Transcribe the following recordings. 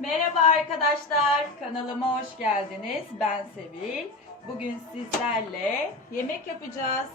Merhaba arkadaşlar, kanalıma hoş geldiniz. Ben Sevil. Bugün sizlerle yemek yapacağız.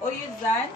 O yüzden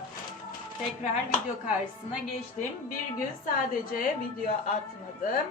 tekrar video karşısına geçtim. Bir gün sadece video atmadım.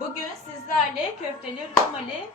Bugün sizlerle köfteli rumeli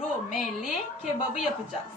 rumeli kebabı yapacağız.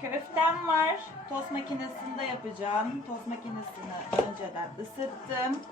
Köftem var. Tost makinesinde yapacağım. Tost makinesini önceden ısıttım.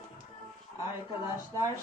Arkadaşlar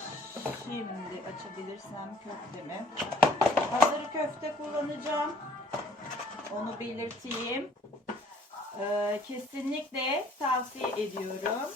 şimdi açabilirsem köftemi. Hazır köfte kullanacağım. Onu belirteyim. Ee, kesinlikle tavsiye ediyorum.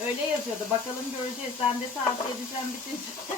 Öyle yazıyordu. Bakalım göreceğiz. Ben de tavsiye edeceğim bitince.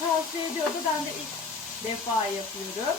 tavsiye ediyordu. Ben de ilk defa yapıyorum.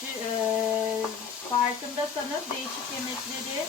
Şu, e, farkındasanız değişik yemekleri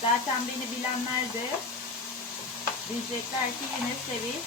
Zaten beni bilenler de diyecekler ki yine Sevil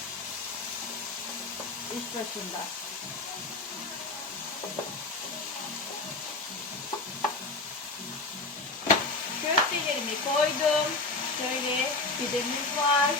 iş başında. Köftelerimi koydum. Şöyle pidemiz var.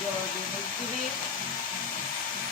Gördüğünüz gibi.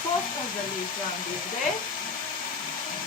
Sos hazırlayacağım bir de.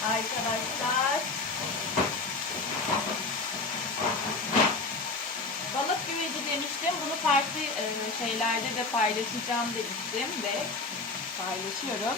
Arkadaşlar Balık güveci demiştim. Bunu farklı e, şeylerde de paylaşacağım demiştim ve paylaşıyorum.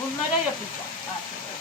Bunlara yapacağım arkadaşlar.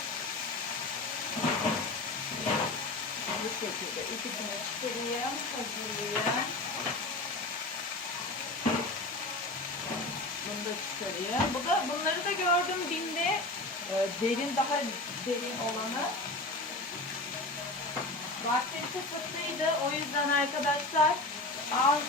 Bu şekilde ikisini çıkarayım, hazırlayayım. Bunu da çıkarayım. Bu da, bunları da gördüm binde e, derin daha derin olanı. Vaktim kısıtlıydı. O yüzden arkadaşlar al,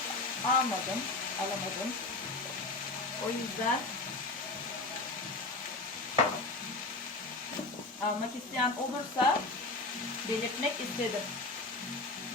almadım. Alamadım. O yüzden almak isteyen olursa belirtmek istedim.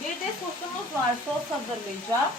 Bir de sosumuz var. Sos hazırlayacağım.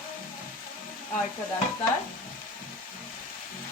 Arkadaşlar.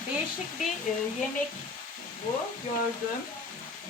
Değişik bir e, yemek bu. Gördüm.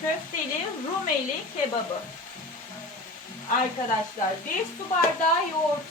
Köfteli Rumeli kebabı. Arkadaşlar bir su bardağı yoğurt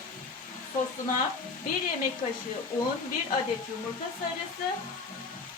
sosuna bir yemek kaşığı un, bir adet yumurta sarısı,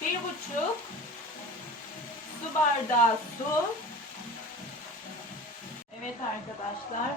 bir buçuk su bardağı su. Evet arkadaşlar.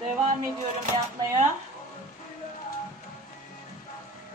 Devam ediyorum yapmaya.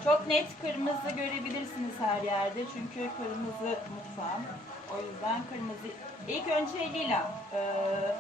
Çok net kırmızı görebilirsiniz her yerde. Çünkü kırmızı mutfağım. O yüzden kırmızı. İlk önce lila. Ee,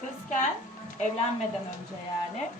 kızken evlenmeden önce yani.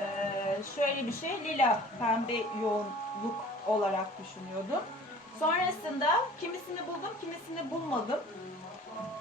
Ee, şöyle bir şey lila pembe yoğunluk olarak düşünüyordum. Sonrasında kimisini buldum, kimisini bulmadım.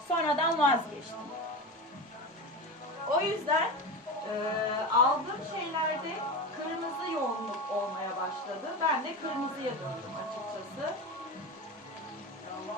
Sonradan vazgeçtim. O yüzden e, aldığım şeylerde kırmızı yoğunluk olmaya başladı. Ben de kırmızıya döndüm açıkçası.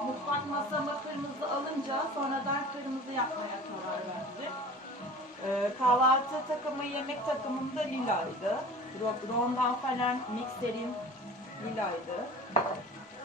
Mutfak masamı kırmızı alınca sonradan kırmızı yapmaya karar verdim. Ee, kahvaltı takımı, yemek takımım da lilaydı. Ro- Rondan falan mikserim lilaydı.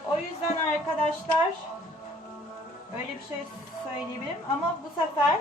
O yüzden arkadaşlar öyle bir şey söyleyebilirim ama bu sefer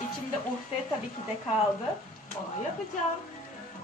içimde uhde tabii ki de kaldı. Onu yapacağım.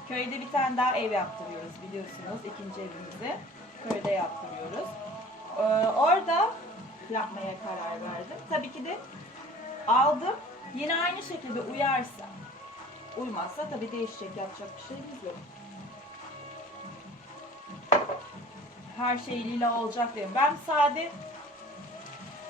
Köyde bir tane daha ev yaptırıyoruz biliyorsunuz. ikinci evimizi köyde yaptırıyoruz. Ee, orada yapmaya karar verdim. Tabii ki de aldım. Yine aynı şekilde uyarsa. Uymazsa tabii değişecek. Yapacak bir şeyimiz yok. Her şey lila olacak diye. Ben sade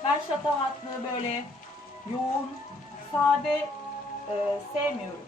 ben şatafatlı böyle yoğun, sade e, sevmiyorum.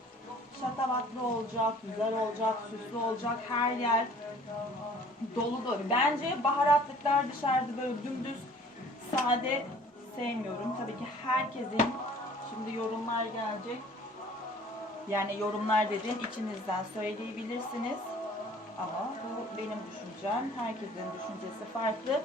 Şatafatlı olacak, güzel olacak, süslü olacak, her yer dolu dolu. Bence baharatlıklar dışarıda böyle dümdüz sade sevmiyorum. Tabii ki herkesin şimdi yorumlar gelecek. Yani yorumlar dediğim içinizden söyleyebilirsiniz. Ama bu benim düşüncem. Herkesin düşüncesi farklı.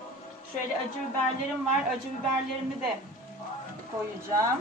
Şöyle acı biberlerim var. Acı biberlerimi de koyacağım.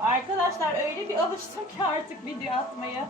Arkadaşlar öyle bir alıştım ki artık video atmaya.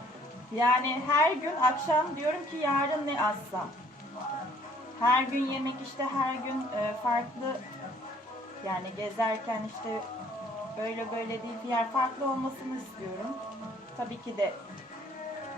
Yani her gün akşam diyorum ki yarın ne assam. Her gün yemek işte her gün e, farklı yani gezerken işte Böyle böyle değil diğer farklı olmasını istiyorum. Tabii ki de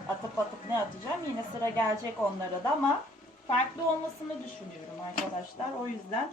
atıp atıp ne atacağım yine sıra gelecek onlara da ama farklı olmasını düşünüyorum arkadaşlar. O yüzden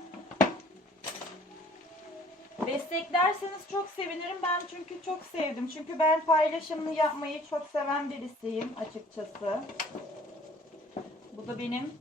desteklerseniz çok sevinirim. Ben çünkü çok sevdim. Çünkü ben paylaşımını yapmayı çok seven birisiyim açıkçası. Bu da benim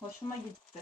hoşuma gitti.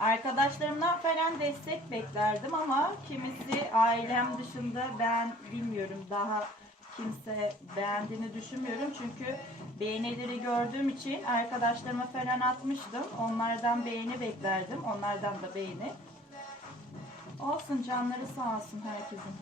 Arkadaşlarımdan falan destek beklerdim ama kimisi ailem dışında ben bilmiyorum daha kimse beğendiğini düşünmüyorum çünkü beğenileri gördüğüm için arkadaşlarıma falan atmıştım. Onlardan beğeni beklerdim. Onlardan da beğeni. Olsun canları sağ olsun herkesin.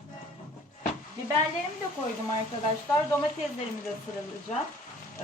Biberlerimi de koydum arkadaşlar. Domateslerimi de sıralayacağım.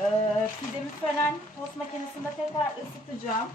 Ee, pidemi falan tost makinesinde tekrar ısıtacağım.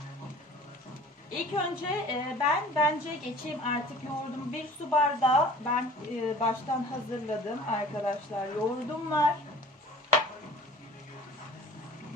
İlk önce e, ben bence geçeyim artık yoğurdumu. Bir su bardağı ben e, baştan hazırladım arkadaşlar. Yoğurdum var.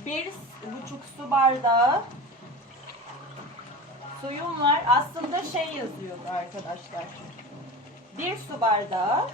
Bir buçuk su bardağı suyum var. Aslında şey yazıyordu arkadaşlar. Bir su bardağı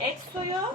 et suyu.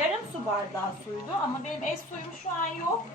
Yarım su bardağı suydu ama benim et suyum şu an yok.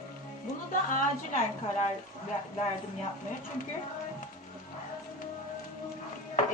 Bunu da acilen karar ver- verdim yapmaya çünkü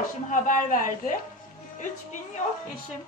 eşim haber verdi. Üç gün yok eşim.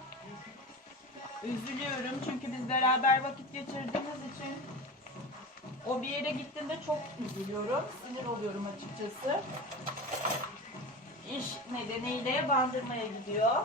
Üzülüyorum çünkü biz beraber vakit geçirdiğimiz için o bir yere gittiğinde çok üzülüyorum. Sinir oluyorum açıkçası. İş nedeniyle bandırmaya gidiyor.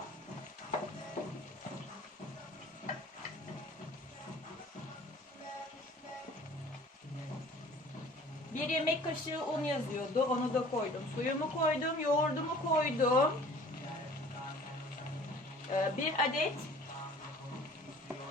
Bir yemek kaşığı un yazıyordu. Onu da koydum. Suyumu koydum, yoğurdumu koydum. Ee, bir adet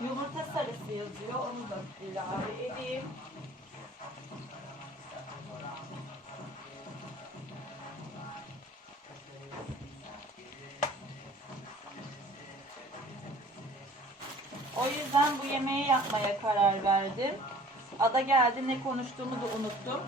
yumurta sarısı yazıyor. Onu da ilave edeyim. O yüzden bu yemeği yapmaya karar verdim. Ada geldi ne konuştuğumu da unuttum.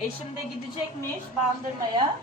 Eşim de gidecekmiş bandırmaya.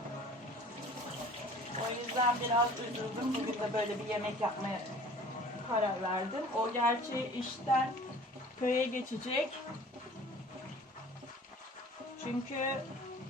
O yüzden biraz üzüldüm. Bugün de böyle bir yemek yapmaya karar verdim. O gerçi işten köye geçecek. Çünkü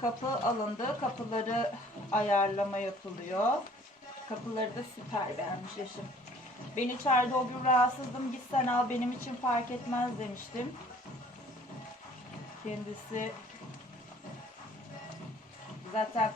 kapı alındı. Kapıları ayarlama yapılıyor. Kapıları da süper beğenmiş eşim. Beni çağırdı o gün rahatsızdım. Git sen al benim için fark etmez demiştim. Kendisi zaten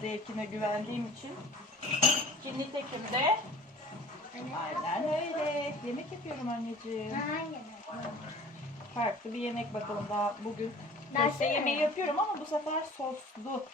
zevkine güvendiğim için ki nitekim de aynen öyle. Yemek yapıyorum anneciğim. Farklı bir yemek bakalım daha bugün. Ben Köfte şey- yemeği yapıyorum ama bu sefer soslu.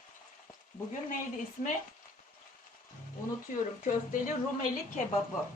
Bugün neydi ismi? Unutuyorum. Köfteli Rumeli kebabımış.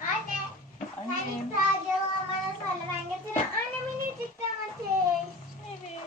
Anne, sen Annem. sadece bana söyle ben getiririm. Anne minicik domates. Evet.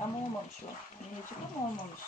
Ama olmamış o. Minicik ama olmamış.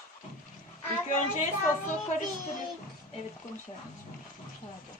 İlk önce sosu karıştırıp... Evet konuş anneciğim. Pardon.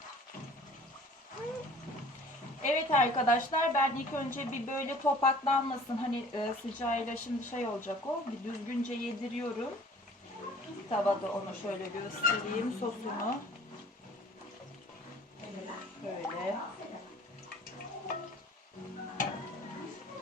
Evet arkadaşlar ben ilk önce bir böyle topaklanmasın hani e, sıcağıyla şimdi şey olacak o bir düzgünce yediriyorum. Tavada onu şöyle göstereyim sosunu. Şöyle.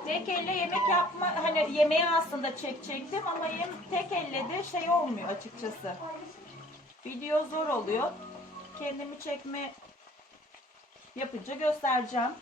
Tek elle yemek yapma hani yemeği aslında çekecektim ama yem, tek elle de şey olmuyor açıkçası. Video zor oluyor. Kendimi çekme yapınca göstereceğim.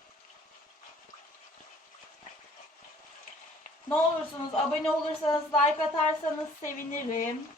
Ne olursunuz abone olursanız like atarsanız sevinirim.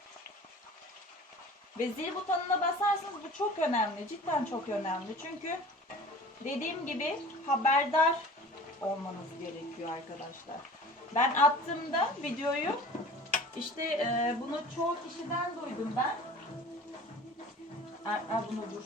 Ve zil butonuna basarsanız bu çok önemli. Cidden çok önemli. Çünkü dediğim gibi haberdar olmanız gerekiyor arkadaşlar. Ben attığımda videoyu işte e, bunu çoğu kişiden duydum ben. Aa, bunu dur.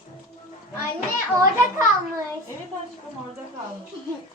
Anne orada kalmış. Evet aşkım orada kalmış.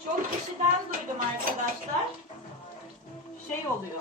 Çok kişiden duydum arkadaşlar. Şey oluyor.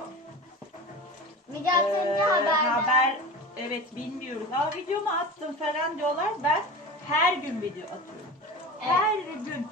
Ee, atınca haber. haber evet bilmiyoruz. Aa video mu attın falan diyorlar. Ben her gün video atıyorum. Her gün.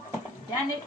Yani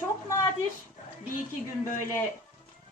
çok nadir bir iki gün böyle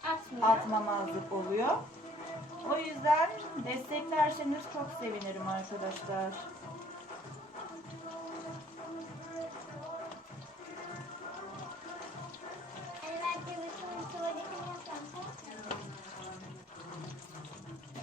Atmıyor. atmamazlık oluyor. O yüzden desteklerseniz çok sevinirim arkadaşlar.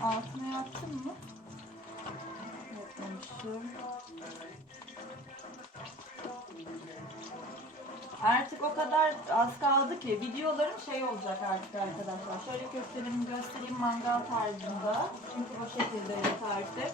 Altına yaptın mı? Yapmamışım. Artık o kadar az kaldı ki videolarım şey olacak artık arkadaşlar. Şöyle köftelerimi göstereyim mangal tarzında. Çünkü o şekilde artık.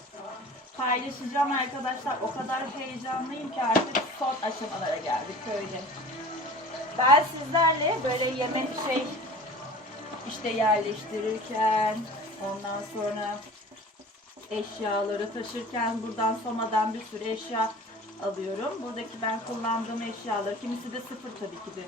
Paylaşacağım arkadaşlar. O kadar heyecanlıyım ki artık son aşamalara geldik böyle. Ben sizlerle böyle yemek şey işte yerleştirirken ondan sonra eşyaları taşırken buradan Soma'dan bir sürü eşya alıyorum. Buradaki ben kullandığım eşyaları kimisi de sıfır tabii ki de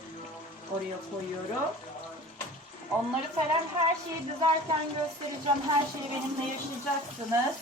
oraya koyuyorum. Onları falan her şeyi dizerken göstereceğim. Her şeyi benimle yaşayacaksınız.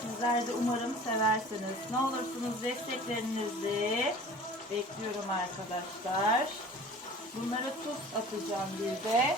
Sizler de umarım seversiniz. Ne olursunuz desteklerinizi bekliyorum arkadaşlar. Bunlara tuz atacağım bir de.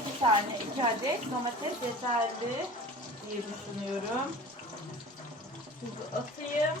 İki tane, iki adet domates yeterli diye düşünüyorum. Tuzu atayım.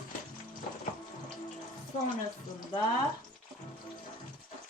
Sonrasında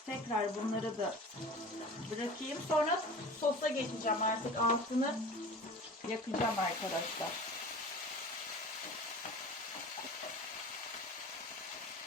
tekrar bunları da bırakayım. Sonra sosa geçeceğim artık altını yakacağım arkadaşlar.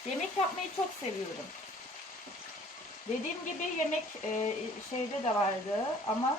Yemek yapmayı çok seviyorum. Dediğim gibi yemek e, şeyde de vardı ama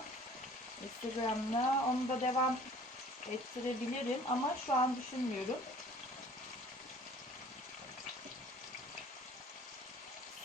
Instagram'da onu da devam ettirebilirim ama şu an düşünmüyorum.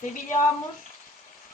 Sevil Yağmur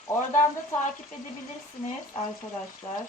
oradan da takip edebilirsiniz arkadaşlar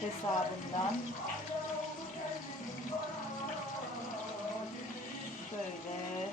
hesabından. Şöyle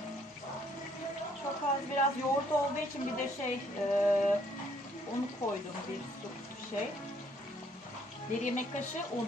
çok az biraz yoğurt olduğu için bir de şey e, un koydum bir su şey. Bir yemek kaşığı un.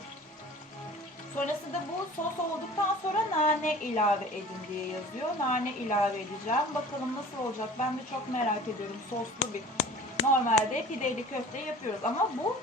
Sonrasında bu sos olduktan sonra nane ilave edin diye yazıyor. Nane ilave edeceğim. Bakalım nasıl olacak ben de çok merak ediyorum. Soslu bir normalde pideli köfte yapıyoruz ama bu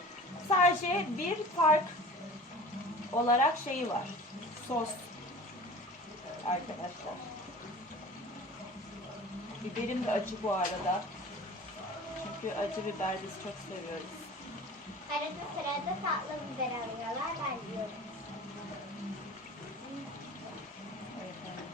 sadece bir fark olarak şeyi var. Sos arkadaşlar. Biberim de acı bu arada. Çünkü acı biber biz çok seviyoruz. Arada sırada tatlı biber alıyorlar. Ben yiyorum. Evet, evet.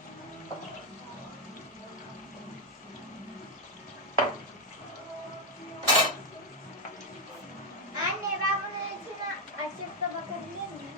Anne ben bunun içine açıp da bakabilir miyim?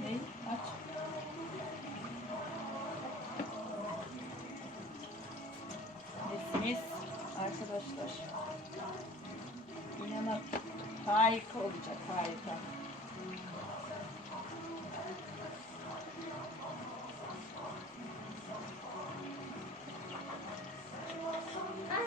Ne? Aç. Mis mis arkadaşlar. İnanın harika olacak harika.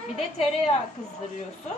Bir de tereyağı kızdırıyorsun.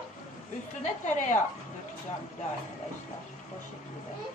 Üstüne tereyağı dökeceğim bir de arkadaşlar. O şekilde.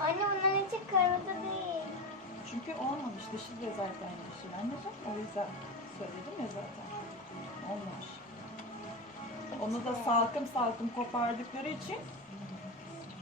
Anne bunların içi kırmızı değil. Çünkü olmamış. Dışı da zaten yeşil anneciğim. O yüzden söyledim ya zaten. Olmamış. Onu da salkım salkım kopardıkları için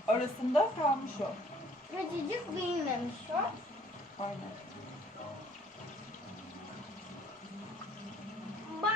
arasında kalmış o. Küçücük büyümemiş o. Aynen.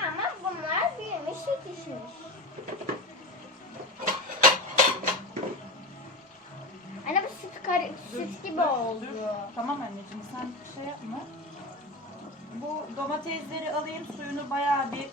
Ama bunlar büyümüş yetişmiş. Anne bu süt, kar süt gibi oldu. Tamam anneciğim sen şey yapma. Bu domatesleri alayım suyunu bayağı bir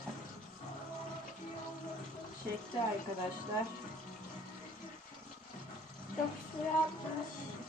çekti arkadaşlar. Çok suyu atmış.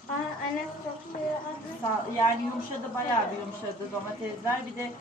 Anne çok suyu atmış. Yani yumuşadı bayağı bir yumuşadı domatesler. Bir de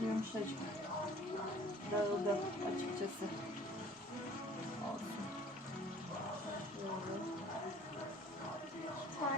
yumuşacık dağıldı açıkçası.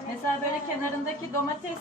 Mesela böyle kenarındaki domates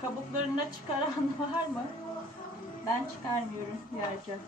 kabuklarını çıkaran var mı? Ben çıkarmıyorum yerken.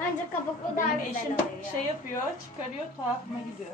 Bence kabuklu daha Benim güzel eşim oluyor. şey yapıyor, çıkarıyor, tuhafıma gidiyor.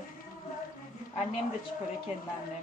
Annem de çıkarıyor kendi annem.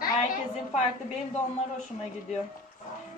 Herkesin farklı, benim de onlar hoşuma gidiyor.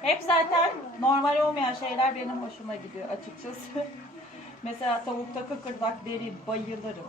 Hep zaten normal olmayan şeyler benim hoşuma gidiyor açıkçası. Mesela tavukta kıkırdak deri bayılırım.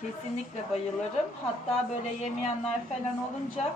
Kesinlikle bayılırım. Hatta böyle yemeyenler falan olunca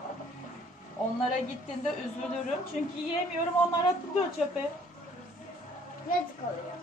onlara gittiğinde üzülürüm. Çünkü yiyemiyorum onlar atılıyor çöpe. Yazık oluyor.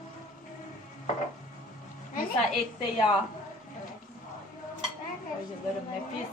Anne. Mesela ette yağ. Ben. Bayılırım nefis.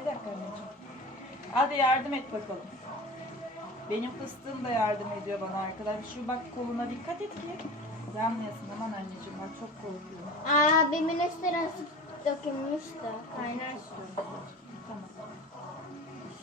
Bir dakika anneciğim. Hadi yardım et bakalım. Benim fıstığım da yardım ediyor bana arkadaş. Şu bak koluna dikkat et ki. Yanmayasın aman anneciğim bak çok korkuyorum. Abimin üstüne su dökülmüştü. Kaynar su.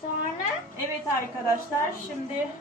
Sonra Evet arkadaşlar şimdi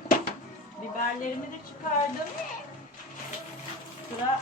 biberlerimi de çıkardım. Sıra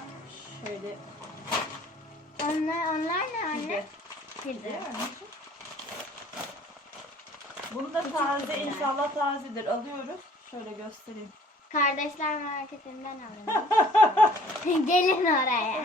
şöyle onlar, onlar ne anne? pide. Bunu da taze inşallah tazedir. Alıyoruz. Şöyle göstereyim. Kardeşler marketinden alın. Gelin oraya.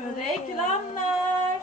Reklamlar.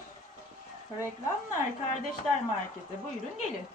Reklamlar kardeşler marketi. Buyurun gelin.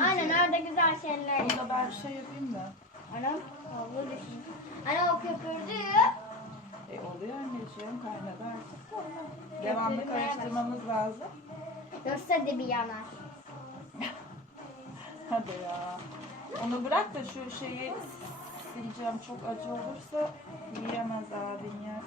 Aynen orada güzel şeyler yap. Burada ben şey yapayım da. Anam havlu düşün. Anne o köpürdü. E oluyor anneciğim kaynadı artık. Devamlı karıştırmamız lazım. Yoksa dibi yanar. Hadi ya. Onu bırak da şu şeyi sileceğim. Çok acı olursa yiyemez abin ya.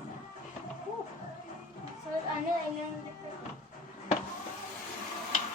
Sonra anne ellerinde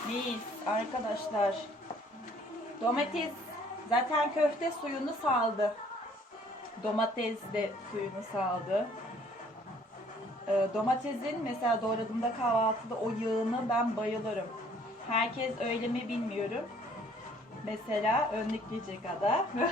Mis arkadaşlar. Domates zaten köfte suyunu saldı. Domates de suyunu saldı. Ee, domatesin mesela doğradığımda kahvaltıda o yağını ben bayılırım. Herkes öyle mi bilmiyorum. Mesela önlükleyecek ada.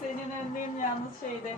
Senin önlüğün yalnız şeyde.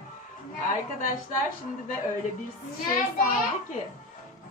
Arkadaşlar şimdi de öyle bir şey saldı ki.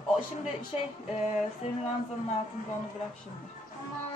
O şimdi şey e, senin ranzanın altında onu bırak şimdi. Ama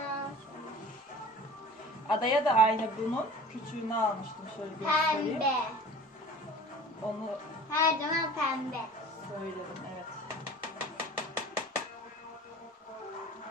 Adaya da aynı bunun küçüğünü almıştım şöyle göstereyim. pembe. Onu Her zaman pembe. söyledim evet.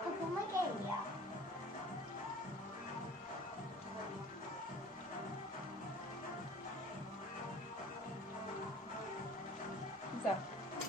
Kapıma geliyor. Güzel.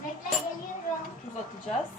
Bekle geliyorum. Tuz atacağız.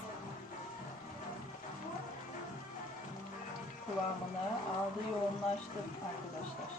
Kıvamını aldı yoğunlaştı arkadaşlar.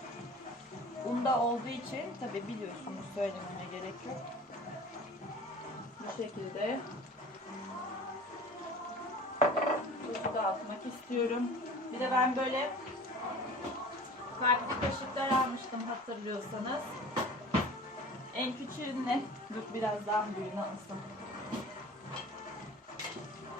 Unda olduğu için tabi biliyorsunuz söylememe gerek yok. Bu şekilde tuzu da atmak istiyorum. Bir de ben böyle farklı kaşıklar almıştım hatırlıyorsanız. En küçüğünle dur birazdan büyüğünü alsın.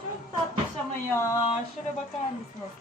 Çok tatlış ama ya. Şöyle bakar mısınız?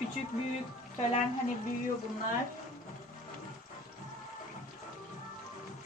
Küçük büyük falan hani büyüyor bunlar.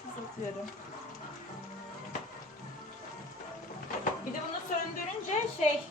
Tuz atıyorum. Bir de bunu söndürünce şey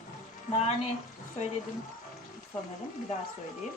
nane söyledim sanırım. Bir daha söyleyeyim.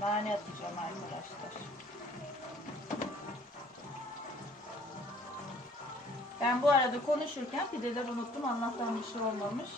Nane atacağım arkadaşlar. Ben bu arada konuşurken pideler unuttum. Allah'tan bir şey olmamış.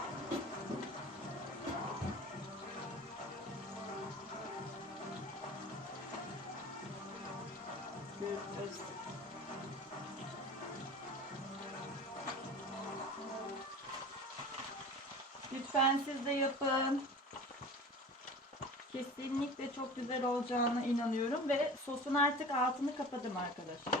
İnanıyorum ve sosun artık altını kapadım arkadaşlar.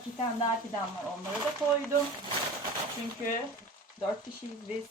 İki tane daha pidem var onları da koydum. Çünkü dört kişiyiz biz.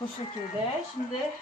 Bu şekilde. Şimdi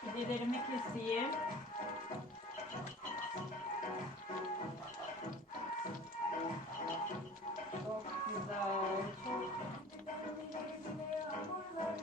pidelerimi keseyim.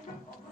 Çok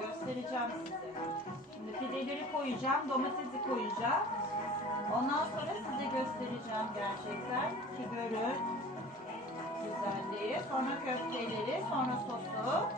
göstereceğim size. Şimdi pideleri koyacağım, domatesi koyacağım. Ondan sonra size göstereceğim gerçekten ki görün güzelliği. Sonra köfteleri, sonra sosu.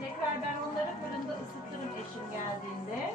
Tekrar ben onları fırında ısıtırım eşim geldiğinde.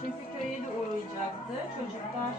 Çünkü köye de uğrayacaktı. Çocuklar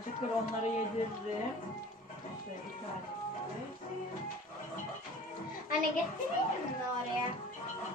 acıkır onlara yediririm. Şöyle bir tanesi. Anne getireyim mi oraya?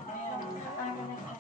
Ne? Arkadaşlar.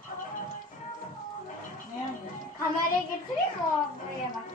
Ne yapayım? Kameraya getireyim mi o buraya bak.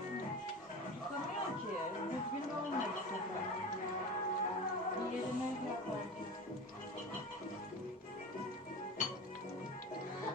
Tutamıyor ki. Düzgün olmadı bu yerine yapar.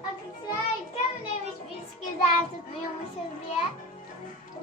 Arkadaşlar kim demiş biz güzel tutmuyormuşuz diye?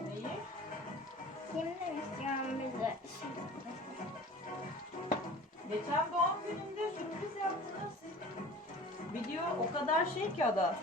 Neyi? Geçen doğum gününde sürpriz yaptınız. Video o kadar şey ki ada.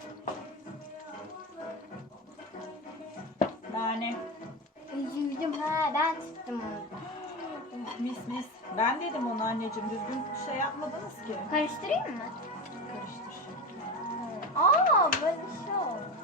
Yani Üzüldüm ha ben tuttum onu. mis mis. Ben dedim ona anneciğim düzgün şey yapmadınız ki. Karıştırayım mı? Karıştır. Aa böyle bir şey oldu.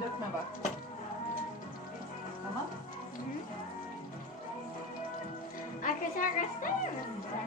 Dökme bak. Tamam. Arkadaşlar göstereyim mi size?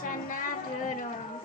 Sen ne yapıyorum?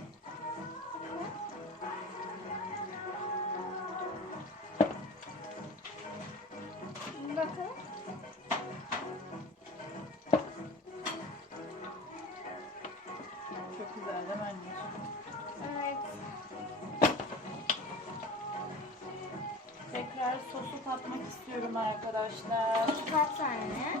Katmak istiyorum arkadaşlar. Kaç tane?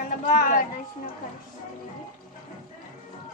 Anne bu arada şunu karıştırayım.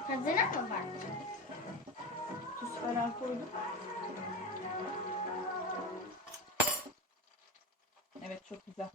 Hazır mı bak? Tuz falan koydum. Evet çok güzel.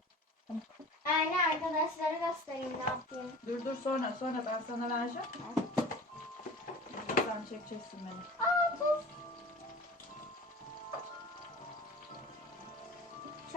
Tamam. Anne arkadaşlara göstereyim ne yapayım. Dur dur sonra sonra ben sana vereceğim. Sen çekeceksin beni. Aa tuz.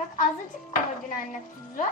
Çok azıcık koydun anne tuzu.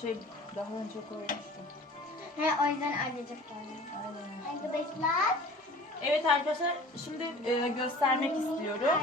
Şey daha önce koymuştum. He o yüzden azıcık koydum. Aynen. Arkadaşlar. Evet arkadaşlar şimdi e, göstermek istiyorum.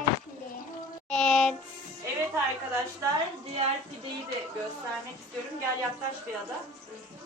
Evet. Evet arkadaşlar diğer pideyi de göstermek istiyorum. Gel yaklaş bir ada.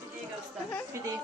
Pideyi göster. Pideyi.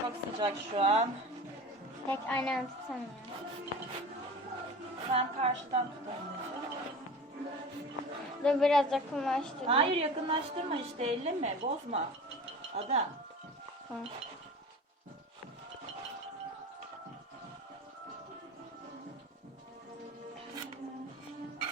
Çok sıcak şu an. Tek aynen tutamıyorum. Sen karşıdan tut anneciğim. Dur biraz yakınlaştırayım. Hayır yakınlaştırma işte elleme bozma. Ada. Hı.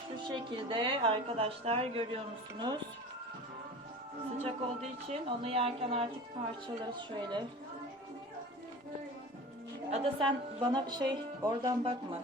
Şu şekilde arkadaşlar görüyor musunuz? Sıcak olduğu için onu yerken artık parçalarız şöyle. Ada sen bana şey oradan bakma.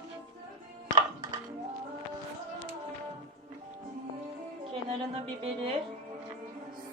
Kenarına biberi,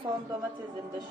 son domatesini de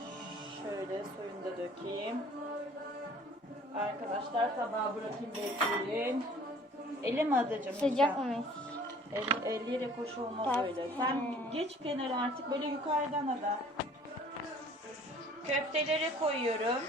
şöyle suyunu da dökeyim. Arkadaşlar tabağa bırakayım bekleyin. Elim adacım. Sıcak mı? El, elliyle koşu olmaz Bak. öyle. Sen geç kenara artık böyle yukarıdan ada. Köfteleri koyuyorum.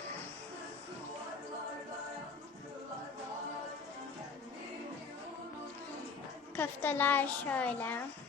Köfteler şöyle.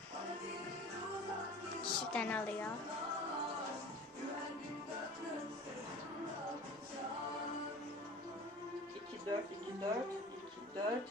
Şuradan alıyor. İki dört, iki dört, iki dört.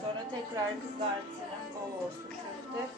Sonra tekrar kızartırım. Bol olsun köfte.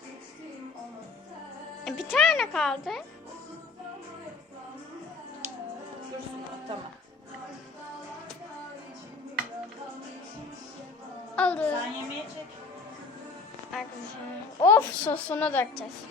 Bir tane kaldı. Dursun tamam. Aldı. Sen yemeği çek. Arkadaşlar. Of sosunu dökeceğiz.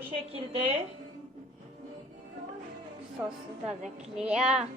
Bu şekilde Sosu da sos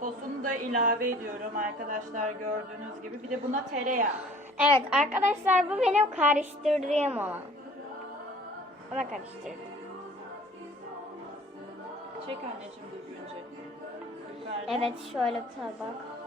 sosunu da ilave ediyorum arkadaşlar gördüğünüz gibi. Bir de buna tereyağı. Evet arkadaşlar bu benim karıştırdığım olan. Ona karıştırdım. Çek anneciğim düzgünce. Evet şöyle tabak.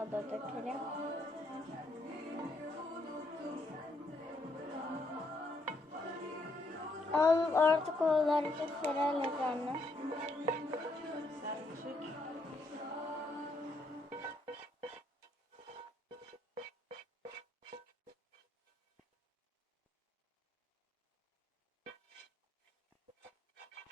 Buna da dökelim. Al artık anne. Sen çek.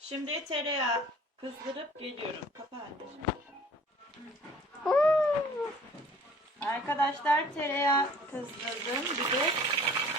Şimdi tereyağı kızdırıp geliyorum. Kapa anneciğim. Oo, Arkadaşlar tereyağı kızdırdım. Bir de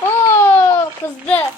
Oo, kızdı.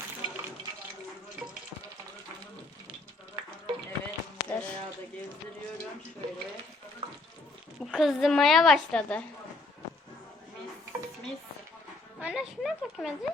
evet tereyağı da gezdiriyorum. Şöyle Bu kızdırmaya başladı. mis mis. Anne şuna dökmedin.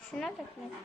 Şuna dökmedin.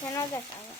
Şuna dök anne.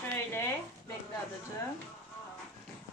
Şöyle bekle adacığım.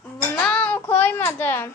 Buna koymadım.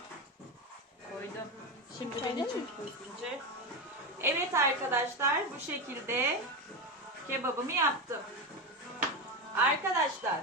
Koydum. Şimdi beni çek düzgünce. Evet arkadaşlar bu şekilde kebabımı yaptım. Arkadaşlar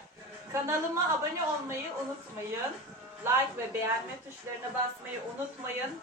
kanalıma abone olmayı unutmayın. Like ve beğenme tuşlarına basmayı unutmayın.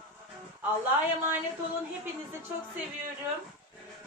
Allah'a emanet olun. Hepinizi çok seviyorum.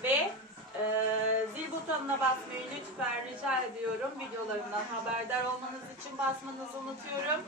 Ve eee, zil butonuna basmayı lütfen rica ediyorum. Videolarımdan haberdar olmanız için basmanızı unutuyorum.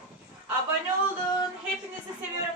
Abone olun. Hepinizi seviyorum.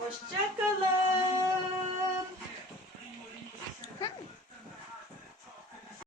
Hoşçakalın.